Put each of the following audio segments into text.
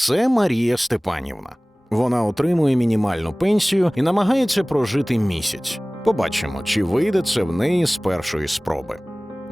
Це Марія Степанівна. Вона отримує мінімальну пенсію і намагається прожити місяць. Побачимо, чи вийде це в неї з першої спроби.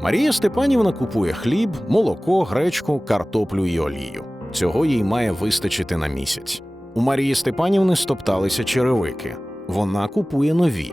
Марія Степанівна купує хліб, молоко, гречку, картоплю і олію. Цього їй має вистачити на місяць. У Марії Степанівни стопталися черевики. Вона купує нові.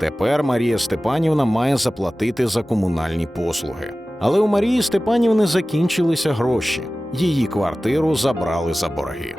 Тепер Марія Степанівна має заплатити за комунальні послуги. Але у Марії Степанівни закінчилися гроші. Її квартиру забрали за борги.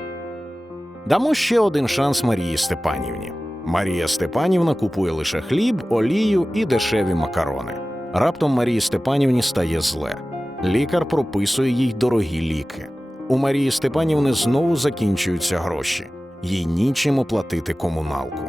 Дамо ще один шанс Марії Степанівні. Марія Степанівна купує лише хліб, олію і дешеві макарони. Раптом Марії Степанівні стає зле. Лікар прописує їй дорогі ліки. У Марії Степанівни знову закінчуються гроші. Їй нічим оплатити комуналку.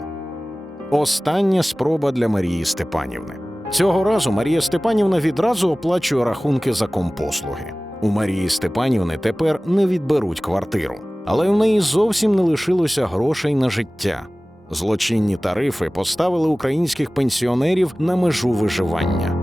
Остання спроба для Марії Степанівни. Цього разу Марія Степанівна відразу оплачує рахунки за компослуги. У Марії Степанівни тепер не відберуть квартиру, але в неї зовсім не лишилося грошей на життя. Злочинні тарифи поставили українських пенсіонерів на межу виживання.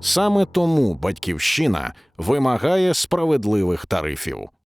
Саме тому батьківщина вимагає справедливих тарифів.